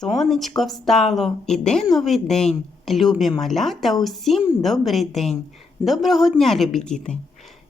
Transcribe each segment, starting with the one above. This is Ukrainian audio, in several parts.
Сонечко встало, іде новий день. Любі малята, усім добрий день. Доброго дня, любі діти!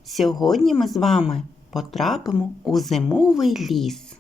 Сьогодні ми з вами потрапимо у зимовий ліс.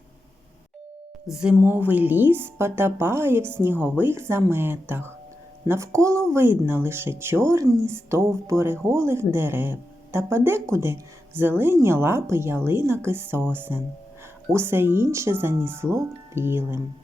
Зимовий ліс потопає в снігових заметах. Навколо видно лише чорні стовбури голих дерев та подекуди зелені лапи ялинок і сосен. Усе інше занісло білим.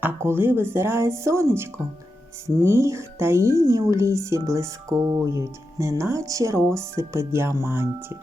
А коли визирає сонечко, сніг та іні у лісі блискують, неначе розсипи діамантів.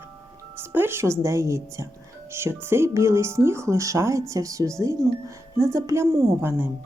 Спершу здається, що цей білий сніг лишається всю зиму незаплямованим.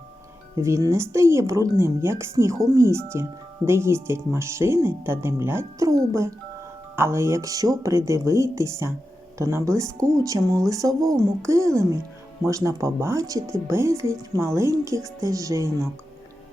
Він не стає брудним, як сніг у місті, де їздять машини та димлять труби. Але якщо придивитися, то на блискучому лисовому килимі можна побачити безліч маленьких стежинок.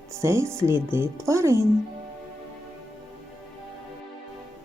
Це сліди тварин.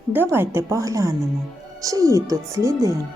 Давайте поглянемо, чиї тут сліди.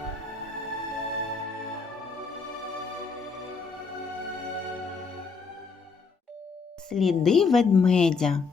Сліди ведмедя.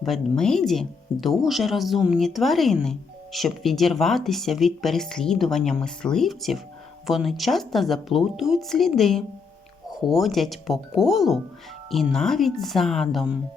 Ведмеді дуже розумні тварини. Щоб відірватися від переслідування мисливців, вони часто заплутують сліди, ходять по колу і навіть задом.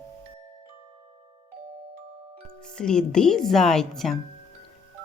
Сліди зайця.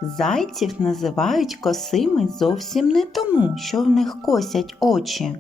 Зайців називають косими зовсім не тому, що в них косять очі.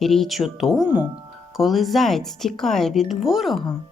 Річ у тому, коли заєць тікає від ворога,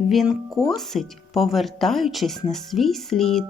він косить, повертаючись на свій слід.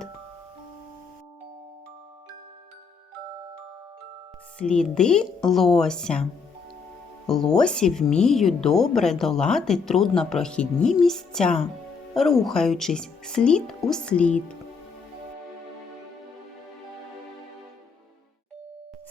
Сліди лося. Лосі вміють добре долати труднопрохідні місця, рухаючись слід у слід.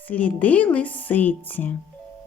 Сліди лисиці.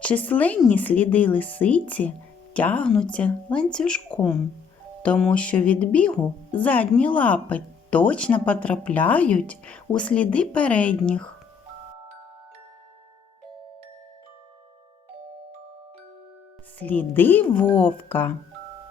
Численні сліди лисиці тягнуться ланцюжком, тому що від бігу задні лапи точно потрапляють у сліди передніх. Сліди вовка.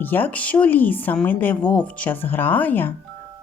Якщо лісом іде вовча зграя,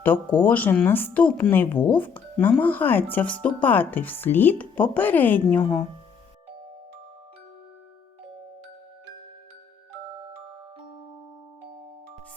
то кожен наступний вовк намагається вступати в слід попереднього.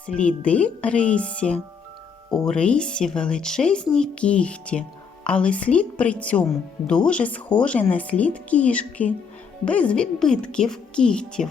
Сліди рисі. У рисі величезні кігті, але слід при цьому дуже схожий на слід кішки, без відбитків кігтів.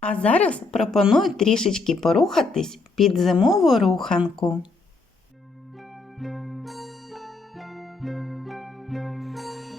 А зараз пропоную трішечки порухатись під зимову руханку.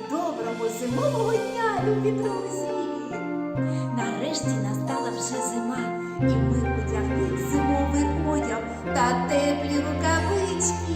Доброго зимового дня, любі друзі! Нарешті настала вже зима. І ми одягли зимовий одяг та теплі рукавички.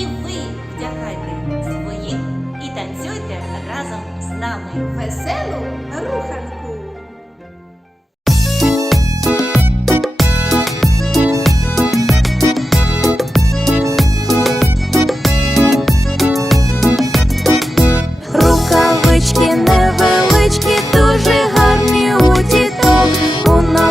І ви вдягайте свої і танцюйте разом з нами. Веселу руханку.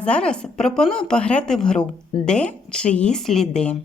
А зараз пропоную пограти в гру Де чиї сліди.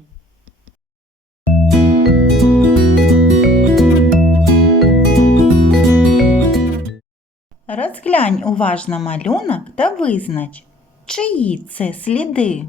Розглянь уважно малюнок та визнач, чиї це сліди.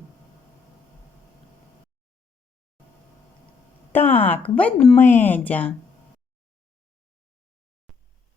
Так, ведмедя.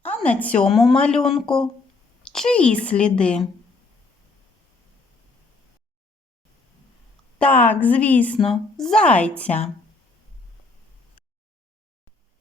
А на цьому малюнку чиї сліди? Так, звісно, зайця.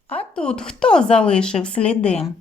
А тут хто залишив сліди?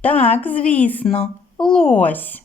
Так, звісно, лось.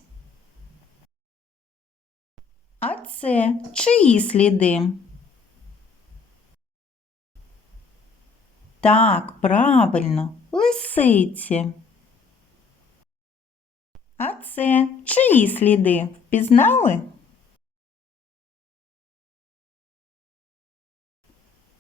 А це чиї сліди? Так, правильно, лисиці. А це чиї сліди? Впізнали?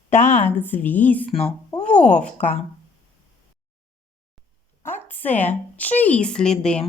Так, звісно, вовка. А це чиї сліди?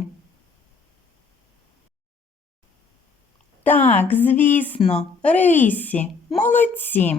Так, звісно, рисі, молодці.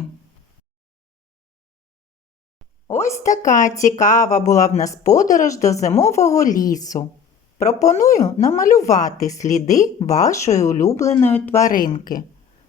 Ось така цікава була в нас подорож до зимового лісу. Пропоную намалювати сліди вашої улюбленої тваринки.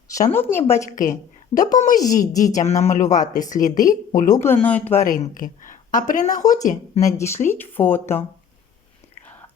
Шановні батьки, допоможіть дітям намалювати сліди улюбленої тваринки, а при нагоді надішліть фото.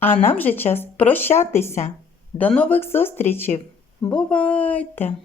А нам вже час прощатися. До нових зустрічей! Бувайте!